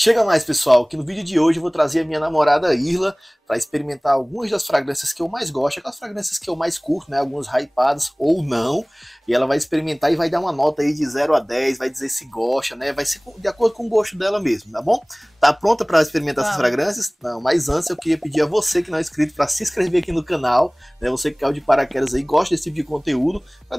Chega mais, pessoal, que no vídeo de hoje eu vou trazer a minha namorada Irla para experimentar algumas das fragrâncias que eu mais gosto, aquelas fragrâncias que eu mais curto, né, algumas hypadas ou não, e ela vai experimentar e vai dar uma nota aí de 0 a 10, vai dizer se gosta, né, vai ser de acordo com o gosto dela mesmo, tá bom? Tá pronta para experimentar essas fragrâncias? Não, mas antes eu queria pedir a você que não é inscrito para se inscrever aqui no canal, né, você que caiu de paraquedas aí, gosta desse tipo de conteúdo, para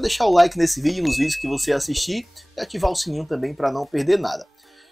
deixar o like nesse vídeo, nos vídeos que você assistir e ativar o sininho também para não perder nada.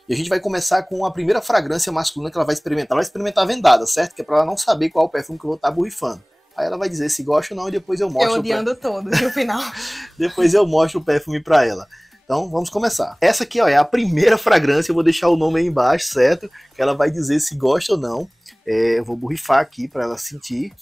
E a gente vai começar com a primeira fragrância masculina que ela vai experimentar. Ela vai experimentar vendada, certo? Que é para ela não saber qual é o perfume que eu vou estar tá borrifando. Aí ela vai dizer se gosta ou não e depois eu mostro. Eu odiando todo, no final. depois eu mostro o perfume para ela. Então vamos começar. Essa aqui ó, é a primeira fragrância, eu vou deixar o nome aí embaixo, certo? Que ela vai dizer se gosta ou não. É, eu vou borrifar aqui para ela sentir.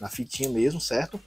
Na fitinha mesmo, certo?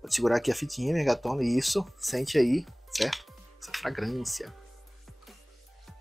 Vou segurar aqui a fitinha, minha gatona, isso. Sente aí, certo? Essa fragrância.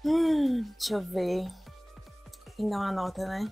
Hum, deixa eu ver. Tem que dar uma nota, né?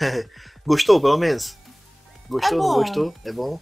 gostou, pelo menos? Gostou, é não gostou? É bom?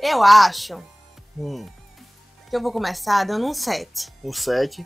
Eu acho hum. que eu vou começar dando um 7. Um 7.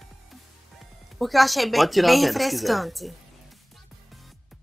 Porque eu achei bem, bem refrescante.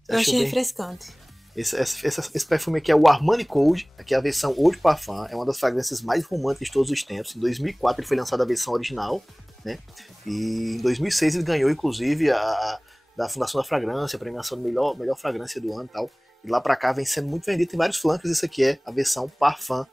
Eu achei bem... refrescante. Esse, esse, esse, perfume aqui é o Armani Code, aqui é a versão de Parfum, é uma das fragrâncias mais românticas de todos os tempos. Em 2004 ele foi lançado a versão original, né? E em 2006 ele ganhou, inclusive, a, da Fundação da Fragrância, a premiação de melhor, melhor fragrância do ano e tal. E lá pra cá vem sendo muito vendido em vários flancos. Isso aqui é a versão Parfum.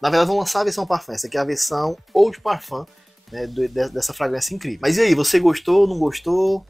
Na verdade, vão lançar a versão Parfum. Essa aqui é a versão Old Parfum, né, do, dessa fragrância incrível. Mas e aí, você gostou, não gostou?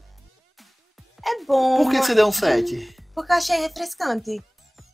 É bom. Por que você deu um 7? Porque eu achei refrescante.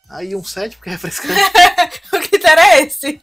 Aí um 7 porque é refrescante. o que é esse?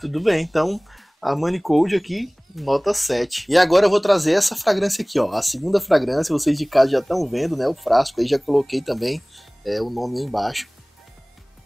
Tudo bem, então a Money Code aqui, nota 7. E agora eu vou trazer essa fragrância aqui, ó. A segunda fragrância, vocês de casa já estão vendo, né? O frasco aí, já coloquei também é, o nome aí embaixo.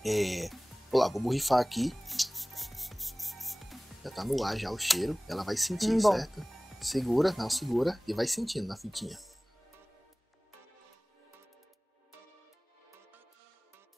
É, vou lá, vou borrifar aqui. Já tá no ar já o cheiro. Ela vai sentir, hum, certo? Segura, não, segura e vai sentindo na fitinha.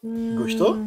Hum... Gostou?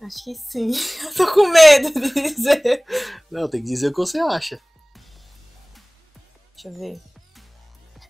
Acho que sim. Eu tô com medo de dizer. Não, tem que dizer o que você acha. Deixa eu ver.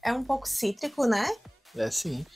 É um pouco cítrico, né? É sim.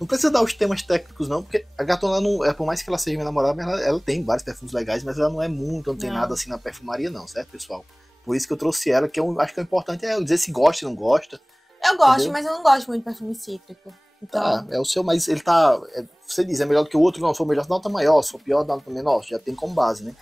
Não precisa dar os temas técnicos, não, porque a gatona não. É, por mais que ela seja minha namorada, ela, ela tem vários perfumes legais, mas ela não é muito, não tem não. nada assim na perfumaria, não, certo, pessoal? Por isso que eu trouxe ela, que eu acho que o importante é dizer se gosta ou não gosta. Eu gosto, entendeu? mas eu não gosto muito de perfume cítrico. Então... Tá, é o seu, mas ele tá. É, você diz, é melhor do que o outro, não, se for melhor, nota maior, se for pior, nota menor, já tem como base, né?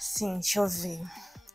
Sim, deixa eu ver.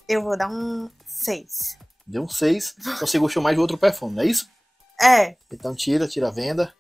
Eu vou dar um 6. Deu um 6. Então você gostou mais do outro perfume, não é isso? É. Então tira, tira a venda.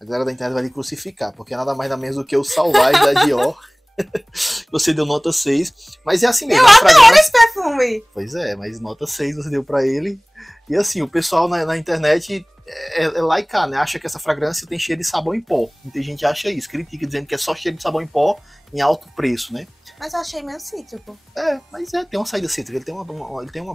A galera da internet vai lhe crucificar, porque é nada mais nada menos do que o Salvage da Dior. você deu nota 6. Mas é assim mesmo. Eu adoro esse perfume. Pois é, mas nota 6 você deu para ele. E assim, o pessoal na, na internet é, é e cá, né? Acha que essa fragrância tem cheiro de sabão em pó. Muita gente acha isso, critica dizendo que é só cheiro de sabão em pó em alto preço, né? Mas eu achei meio cítrico. É, mas é, tem uma saída cítrica. Ele tem uma, uma, ele tem uma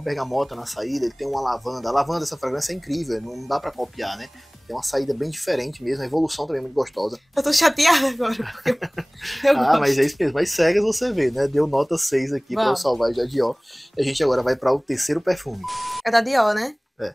bergamota na saída, ele tem uma lavanda. A lavanda dessa fragrância é incrível, não dá para copiar, né? Tem uma saída bem diferente mesmo, a evolução também é muito gostosa. Eu tô chateada agora. Eu, eu ah, gosto. mas é isso mesmo. Mas segue você vê, né? Deu nota 6 aqui para o Salvage da Dior. E a gente agora vai para o terceiro perfume. É da Dior, né? É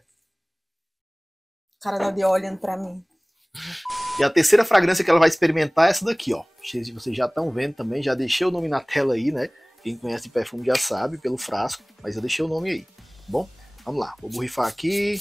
cara da Dior olhando para mim. E a terceira fragrância que ela vai experimentar é essa daqui, ó. Vocês já estão vendo também, já deixei o nome na tela aí, né? Quem conhece perfume já sabe pelo frasco, mas eu deixei o nome aí, tá bom? Vamos lá, vou borrifar aqui.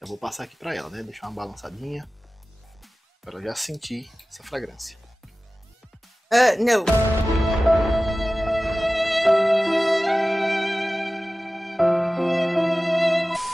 Eu vou passar aqui para ela, né? Deixar uma balançadinha para ela já sentir essa fragrância. Uh, não.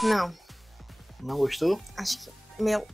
Não. Não gostou? Acho que. Meu.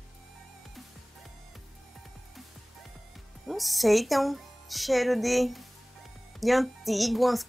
Não sei, tem um cheiro de. de antigo. Umas...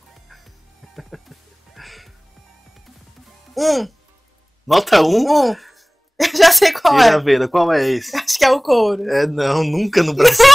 um. Nota um? Um. Eu já sei qual Tira é. Venda. Qual é esse? Acho que é o couro. É, não, nunca no Brasil.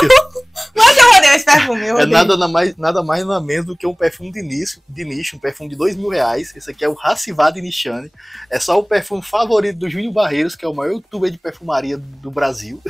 Mas eu odeio esse perfume. É nada mais, nada mais nada menos do que um perfume de nicho, de nicho, um perfume de dois mil reais. Esse aqui é o Racivade Nishane. É só o perfume favorito do Júnior Barreiros, que é o maior youtuber de perfumaria do Brasil.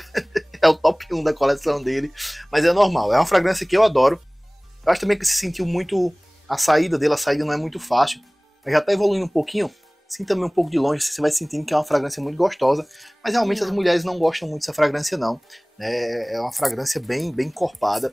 É o top 1 da coleção dele. Mas é normal. É uma fragrância que eu adoro. Eu acho também que se sentiu muito. A saída dele, a saída não é muito fácil. Mas já tá evoluindo um pouquinho Sim, também um pouco de longe, você vai sentindo que é uma fragrância muito gostosa, mas realmente as mulheres não gostam muito dessa fragrância, não. É, é uma fragrância bem, bem encorpada,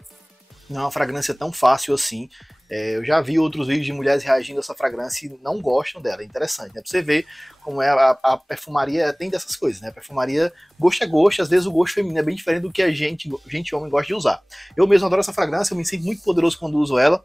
não é uma fragrância tão fácil assim. É, eu já vi outros vídeos de mulheres reagindo a essa fragrância e não gostam dela. É interessante, né? Pra você ver como é a, a, perfumaria tem dessas coisas, né? A perfumaria, gosto é gosto, às vezes o gosto feminino é bem diferente do que a gente, gente homem, gosta de usar. Eu mesmo adoro essa fragrância, eu me sinto muito poderoso quando uso ela,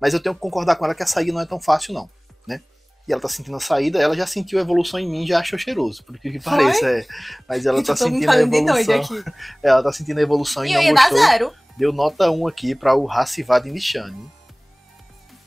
mas eu tenho que concordar com ela que a saída não é tão fácil, não, né? E ela tá sentindo a saída, ela já sentiu a evolução em mim, já achou cheiroso, por que pareça, é. Mas ela tá sentindo a evolução. ela tá sentindo a evolução e, e não gostou. Deu nota 1 aqui para o Hacivad Nishane.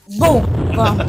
Bom, vamos.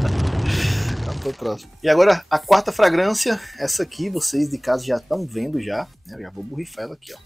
pro próximo. E agora a quarta fragrância, essa aqui vocês de casa já estão vendo já, né? Eu já vou borrifar ela aqui, ó.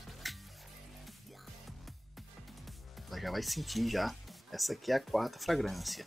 Ela já vai sentir já. Essa aqui é a quarta fragrância.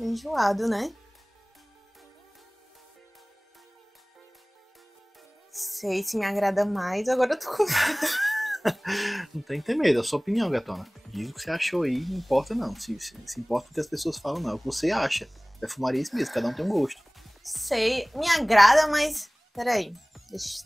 Enjoado, né? Sei se me agrada mais, agora eu tô com medo. não tem que ter medo, é a sua opinião, gatona. Diz o que você achou aí, não importa não. Se, se, se importa o que as pessoas falam, não. É o que você acha. É isso mesmo, cada um tem um gosto. Sei, me agrada, mas. Peraí. Deixa,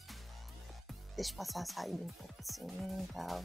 deixa eu passar a saída um pouco assim e tal.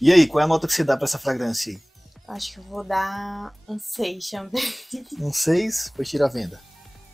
E aí, qual é a nota que você dá pra essa fragrância aí? Acho que eu vou dar um 6 também. Um 6? Pois tira a venda.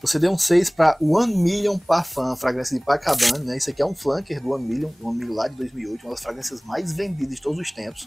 Você deu um 6 para One Million Parfum, fragrância de Pacabane, né? Isso aqui é um flanker do One Million, One Million lá de 2008, uma das fragrâncias mais vendidas de todos os tempos.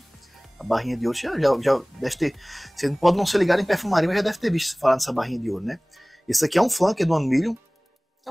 A barrinha de ouro já, já, já deve ter. Você pode não ser ligado em perfumaria, mas já deve ter visto falar nessa barrinha de ouro, né? Isso aqui é um flanker do One Million.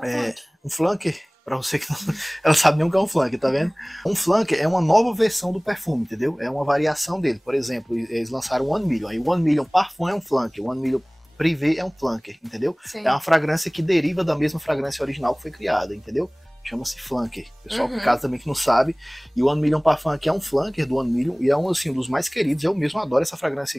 É, um flanker, para você que não. Ela sabe nem o que é um flanker, tá vendo? Um flanker é uma nova versão do perfume, entendeu? É uma variação dele. Por exemplo, eles lançaram o One Million. Aí o One Million Parfum é um flanker. O One Million Privé é um flanker, entendeu? Sim. É uma fragrância que deriva da mesma fragrância original que foi criada, entendeu? Chama-se Flanker. Pessoal, uhum. por caso também que não sabe. E o One Million Parfum aqui é um Flanker do One Million e é um assim, um dos mais queridos. Eu mesmo adoro essa fragrância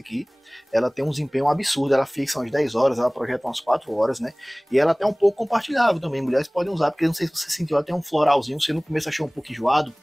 aqui. Ela tem um desempenho absurdo, ela fixa umas 10 horas, ela projeta umas 4 horas, né? E ela é até um pouco compartilhável também. Mulheres podem usar, porque não sei se você sentiu, ela tem um floralzinho. Você no começo achou um pouco enjoado,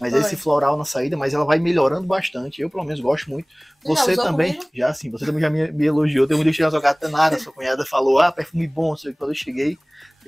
mas Oi. esse floral na saída, mas ela vai melhorando bastante. Eu, pelo menos, gosto muito. Você também, comigo? já sim, você também já me, me elogiou. Tem um dia que na sua nada, sua cunhada falou, ah, perfume bom, sei quando eu cheguei.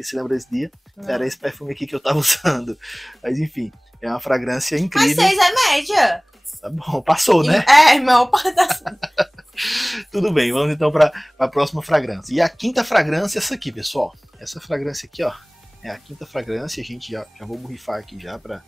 Se lembra desse dia? Não. Era esse perfume aqui que eu tava usando. Mas enfim, é uma fragrância incrível. Mas seis é média. Tá bom, passou, né? É, irmão, Tudo bem, vamos então para a próxima fragrância. E a quinta fragrância é essa aqui, pessoal. Essa fragrância aqui, ó, é a quinta fragrância. A gente já, já vou borrifar aqui já para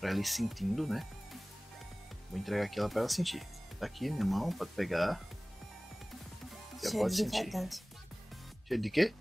para ela ir sentindo, né? Vou entregar aqui ela para ela sentir. Tá aqui minha mão, pode pegar. Já pode sentir. Cheio de quê?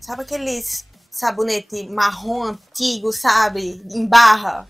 Sabe aqueles sabonete marrom antigo, sabe? Em barra?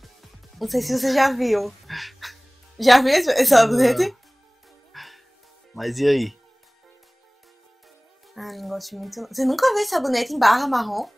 Não sei se você já viu. Já viu esse sabonete? Não. Mas e aí? Ah, não gosto muito. Você nunca viu sabonete em barra marrom?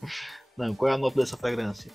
Não, qual é a nota dessa fragrância?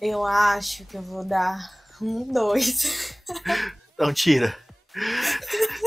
Eu acho que eu vou dar um dois. Então tira.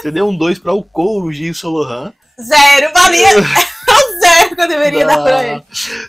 Você deu um 2 para o couro Gil Solohan. Zero, valia. É zero que eu deveria dar pra ele.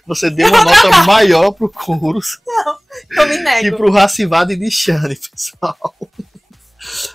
Você deu uma nota maior pro Couros. Não, eu me nego. E pro Racivado e Nishane, pessoal.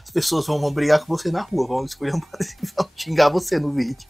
As pessoas vão, brigar com você na rua, vão escolher um vão xingar você no vídeo.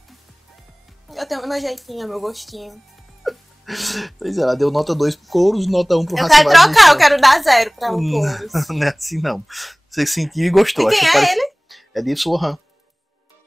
Eu tenho meu jeitinho, meu gostinho. Pois é, ela deu nota 2 pro Couros, nota 1 um pro Eu quero trocar, eu quero dar zero pra o Couros. Não é assim não. Você sentiu e gostou. E quem é parece... ele? É de Lohan.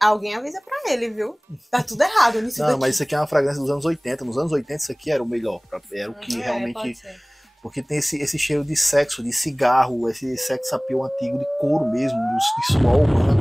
Alguém avisa pra ele, viu? Tá tudo errado nisso Não, daqui. mas isso aqui é uma fragrância dos anos 80. Nos anos 80 isso aqui era o melhor. Era o que é, realmente... Porque tem esse, esse cheiro de sexo, de cigarro, esse sexo appeal antigo, de couro mesmo, de, suor humano.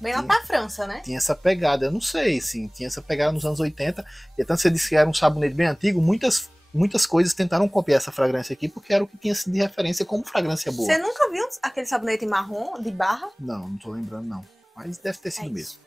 Bem lá pra França, né? Tinha essa pegada, eu não sei, sim. Tinha essa pegada nos anos 80. E tanto você disse que era um sabonete bem antigo, muitas muitas coisas tentaram copiar essa fragrância aqui porque era o que tinha sido de referência como fragrância boa. Você nunca viu aquele sabonete marrom de barra? Não, não tô lembrando não. Mas deve ter sido é mesmo.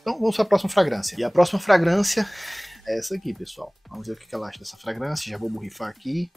Então vamos para a próxima fragrância. E a próxima fragrância é essa aqui, pessoal. Vamos ver o que ela acha dessa fragrância. Já vou borrifar aqui.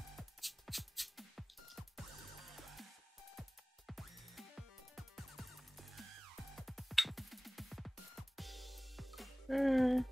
Hum,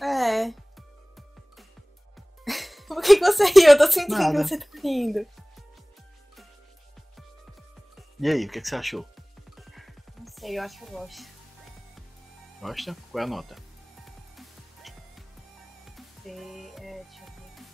é, por que, você riu? Eu tô sentindo Nada. que você tá rindo. E aí, o que, é que você achou? Não sei, eu acho que eu gosto. Gosta? Qual é a nota? Você, é, deixa eu ver.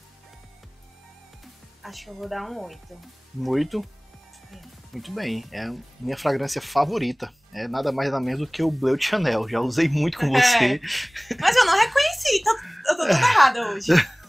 Acho que eu vou dar um 8. Muito. Muito bem. É a minha fragrância favorita. É nada mais nada menos do que o Bleu de Chanel. Já usei muito com você. É. Mas eu não reconheci, tô, eu tô toda errada hoje.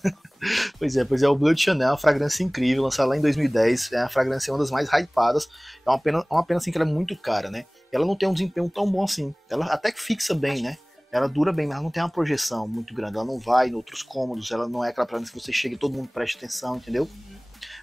Pois é, pois é, o Bleu de Chanel é uma fragrância incrível, lançada lá em 2010, é uma fragrância uma das mais hypadas, é uma pena, é uma pena assim que ela é muito cara, né? Ela não tem um desempenho tão bom assim, ela até que fixa bem, né? Ela dura bem, mas ela não tem uma projeção muito grande, ela não vai em outros cômodos, ela não é aquela fragrância que você chega e todo mundo presta atenção, entendeu?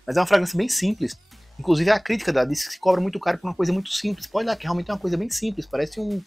Mas é uma fragrância bem simples, inclusive a crítica dela diz que se cobra muito caro por uma coisa muito simples, pode olhar que realmente é uma coisa bem simples, parece um,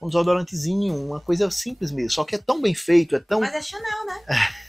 um desodorantezinho, uma coisa simples mesmo, só que é tão bem feito, é tão... Mas é Chanel, né?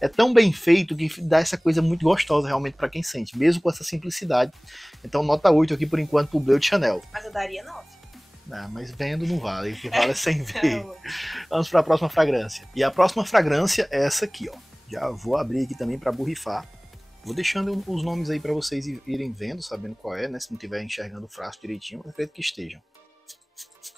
é tão bem feito que dá essa coisa muito gostosa realmente para quem sente, mesmo com essa simplicidade. Então, nota 8 aqui por enquanto pro Bleu de Chanel. Mas eu daria 9. Ah, mas vendo não vale, o que vale é sem ver. Vamos para a próxima fragrância. E a próxima fragrância é essa aqui, ó. Já vou abrir aqui também para borrifar. Vou deixando os nomes aí para vocês irem vendo, sabendo qual é, né? Se não estiver enxergando o frasco direitinho, eu acredito que estejam.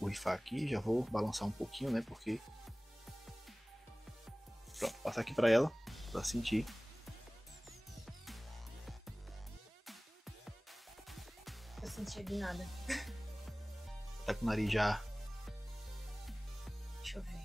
Borrifar aqui, já vou balançar um pouquinho, né? Porque Pronto, passar aqui para ela, para sentir. Eu senti de nada. Tá com o nariz já. Deixa eu ver.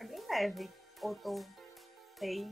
É bem leve. Ou tô. Sei.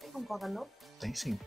Tem como colocar novo? Tem sim.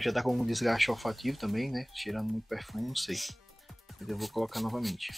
Já tá com um desgaste olfativo também, né? Tirando muito perfume, não sei. Mas eu vou colocar novamente.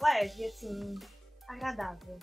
Leve, assim, agradável.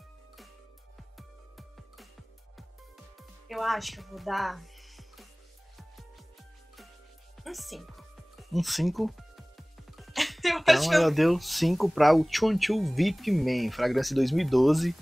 Eu acho que eu vou dar um 5. Um 5? Eu Então ela eu... deu 5 para o Chonchu VIP Man, fragrância 2012.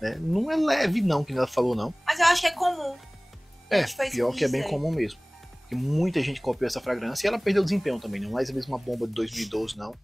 Né? Não é leve não, que ela falou não. Mas eu acho que é comum. É, pior que é bem comum mesmo. Porque muita gente copiou essa fragrância e ela perdeu desempenho também, não é a mesma bomba de 2012 não.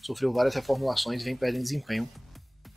Sofreu várias reformulações e vem perdendo desempenho.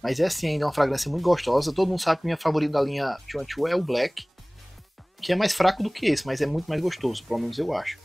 Mas é sim ainda uma fragrância muito gostosa. Todo mundo sabe que minha favorita da linha Chuanchu é o Black, que é mais fraco do que esse, mas é muito mais gostoso, pelo menos eu acho.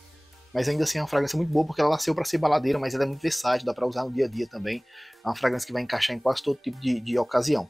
Mas ainda assim é uma fragrância muito boa porque ela nasceu para ser baladeira, mas ela é muito versátil, dá para usar no dia a dia também. É uma fragrância que vai encaixar em quase todo tipo de, de ocasião.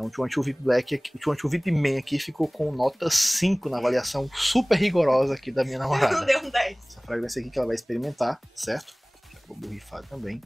Então o Chuanchu VIP Black, aqui- o Chuanchu VIP Man aqui ficou com nota 5 na avaliação super rigorosa aqui da minha Não namorada. deu um 10. Essa fragrância aqui que ela vai experimentar, certo? Já vou borrifar também.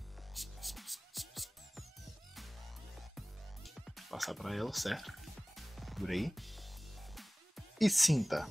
Passar para ela, certo? Por aí. E sinta.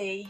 Sei.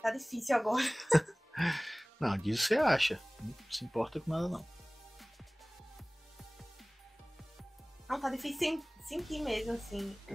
Tá difícil agora. Não, disso você acha. Não se importa com nada não. Não, tá difícil sen- sentir mesmo, assim. É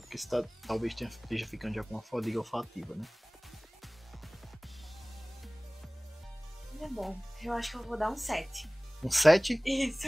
porque você tá, talvez tenha, esteja ficando já com uma fadiga olfativa, né? É bom. Eu acho que eu vou dar um 7. Um 7, Isso.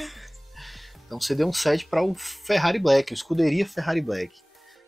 então você deu um 7 para o Ferrari Black, o Escuderia Ferrari Black.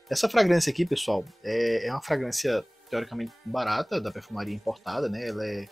Essa fragrância aqui, pessoal, é, é uma fragrância teoricamente barata da perfumaria importada, né? Ela é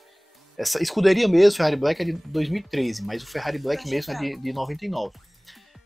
essa escuderia mesmo, Ferrari Black é de 2013, mas o Ferrari Black mesmo é de, de 99.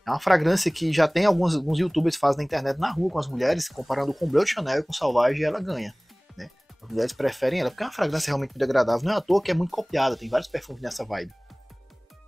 É uma fragrância que já tem alguns, alguns youtubers fazem na internet na rua com as mulheres, comparando com Bleu de Chanel e com Sauvage, e ela ganha. Né? As mulheres preferem ela, porque é uma fragrância realmente muito agradável. Não é à toa que é muito copiada, tem vários perfumes nessa vibe.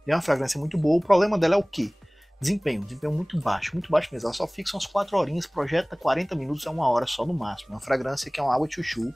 E é uma fragrância muito boa. O problema dela é o quê? Desempenho, desempenho muito baixo, muito baixo mesmo. Ela só fixa umas 4 horinhas, projeta 40 minutos a uma hora só no máximo. É uma fragrância que é uma água de chuchu.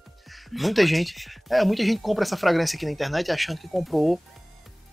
Muita gente, é, muita gente compra essa fragrância aqui na internet achando que comprou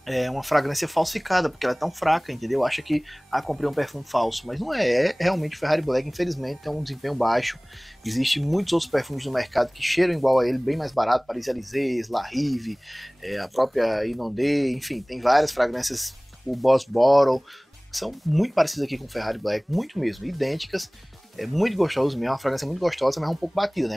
é, uma fragrância falsificada, porque ela é tão fraca, entendeu? Acha que, ah, comprei um perfume falso. Mas não é, é realmente o Ferrari Black, infelizmente, tem um desempenho baixo. Existem muitos outros perfumes no mercado que cheiram igual a ele, bem mais barato, Paris Élysées, La Rive, é, a própria Inondé, enfim, tem várias fragrâncias, o Boss Bottle, são muito parecidas aqui com Ferrari Black, muito mesmo, idênticas. É muito gostoso mesmo, é uma fragrância muito gostosa, mas é um pouco batida, né?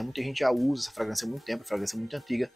Muita gente já usa essa fragrância há muito tempo, fragrância muito antiga.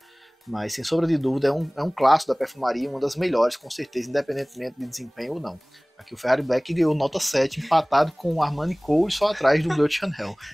Mas, sem sombra de dúvida, é um, é um clássico da perfumaria, uma das melhores, com certeza, independentemente de desempenho ou não. Aqui o Ferrari Black ganhou nota 7, empatado com o Armani Cole, só atrás do Bleu Chanel.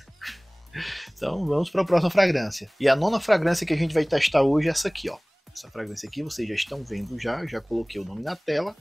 Então vamos para a próxima fragrância. E a nona fragrância que a gente vai testar hoje é essa aqui, ó. Essa fragrância aqui vocês já estão vendo já, já coloquei o nome na tela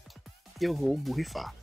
e eu vou borrifar.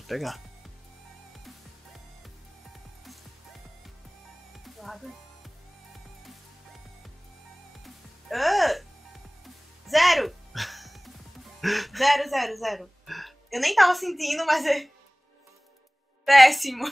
Pode pegar. Uh, zero! zero, zero, zero. Eu nem tava sentindo, mas é péssimo.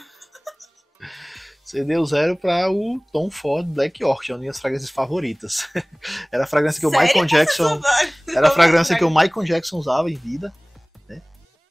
Você deu zero para o Tom Ford Black Orchid, uma das minhas fragrâncias favoritas. era a fragrância que o Michael Jackson. Era a fragrância que o Michael Jackson usava em vida.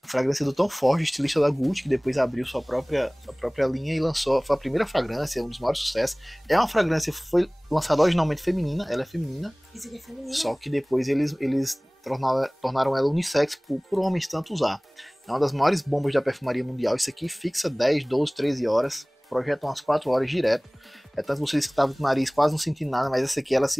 Fragrância do Tom Ford, estilista da Gucci, que depois abriu sua própria, sua própria linha e lançou. Foi a primeira fragrância, um dos maiores sucessos. É uma fragrância foi lançada originalmente feminina, ela é feminina. Isso aqui é feminina. Só que depois eles, eles tornaram, tornaram ela unissex por, por homens tanto usar. É uma das maiores bombas da perfumaria mundial. Isso aqui fixa 10, 12, 13 horas projetam umas 4 horas direto. É tanto vocês que estavam com o nariz quase não sentindo nada, mas essa aqui ela se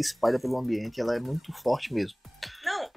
espalha pelo ambiente, ela é muito forte mesmo.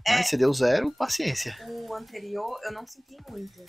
É. Você deu zero, paciência. O anterior eu não senti muito.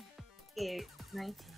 Porque, né, enfim.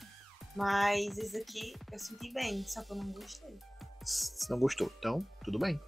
Mas esse aqui eu senti bem, só que eu não gostei. Se não gostou, então tudo bem.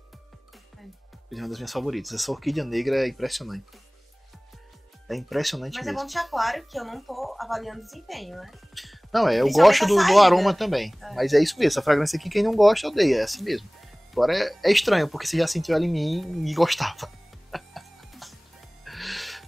É. é uma das minhas favoritas. Essa orquídea negra é impressionante. É impressionante Mas mesmo. é bom deixar claro que eu não tô avaliando desempenho, né? Não, é, eu gosto do, do, aroma também. É. Mas é isso mesmo, essa fragrância aqui, quem não gosta, odeia, é assim mesmo. Agora é, é estranho, porque você já sentiu ela em mim e gostava.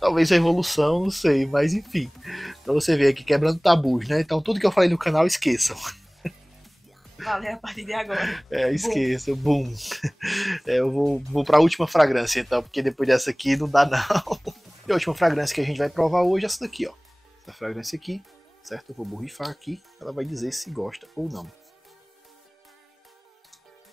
Talvez a evolução, não sei, mas enfim. Então você vê aqui, quebrando tabus, né? Então tudo que eu falei no canal, esqueçam. Valeu a partir de agora. É, esqueça, boom. É, eu vou, vou pra última fragrância, então, porque depois dessa aqui não dá não. E a última fragrância que a gente vai provar hoje é essa daqui, ó. Essa fragrância aqui, certo? Eu vou borrifar aqui, ela vai dizer se gosta ou não.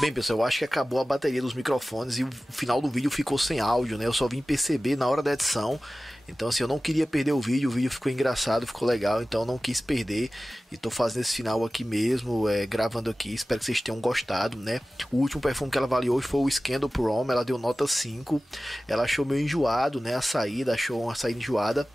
Bem, pessoal, eu acho que acabou a bateria dos microfones e o final do vídeo ficou sem áudio, né? Eu só vim perceber na hora da edição então, assim, eu não queria perder o vídeo, o vídeo ficou engraçado, ficou legal, então não quis perder. E tô fazendo esse final aqui mesmo, é, gravando aqui, espero que vocês tenham gostado, né? O último perfume que ela avaliou foi o Scandal Prom, ela deu nota 5. Ela achou meio enjoado, né, a saída, achou uma saída enjoada,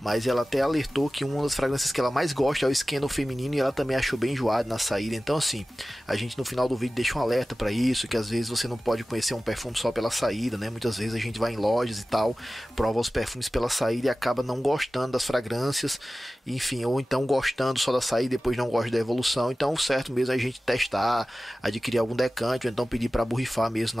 mas ela até alertou que uma das fragrâncias que ela mais gosta é o Scandal feminino e ela também achou bem enjoado na saída. Então, assim, a gente no final do vídeo deixa um alerta para isso, que às vezes você não pode conhecer um perfume só pela saída, né? Muitas vezes a gente vai em lojas e tal, prova os perfumes pela saída e acaba não gostando das fragrâncias, enfim, ou então gostando só da saída e depois não gosta da evolução. Então, certo mesmo é a gente testar, adquirir algum decante, ou então pedir para borrifar mesmo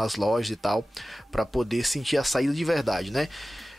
nas lojas e tal, para poder sentir a saída de verdade, né?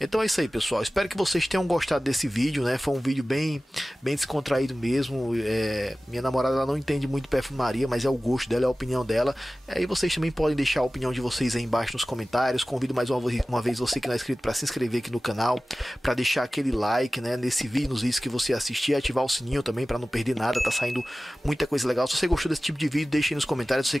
Então é isso aí, pessoal. Espero que vocês tenham gostado desse vídeo, né? Foi um vídeo bem, bem descontraído mesmo. É, minha namorada ela não entende muito perfumaria, mas é o gosto dela, é a opinião dela. Aí vocês também podem deixar a opinião de vocês aí embaixo nos comentários. Convido mais uma, uma vez você que não é inscrito para se inscrever aqui no canal, para deixar aquele like, né? Nesse vídeo, nos vídeos que você assistir, ativar o sininho também para não perder nada. Tá saindo muita coisa legal. Se você gostou desse tipo de vídeo, deixe aí nos comentários. Se você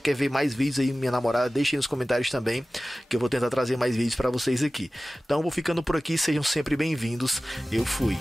quer ver mais vídeos aí, minha namorada, deixe aí nos comentários também, que eu vou tentar trazer mais vídeos para vocês aqui. Então, vou ficando por aqui, sejam sempre bem-vindos. Eu fui.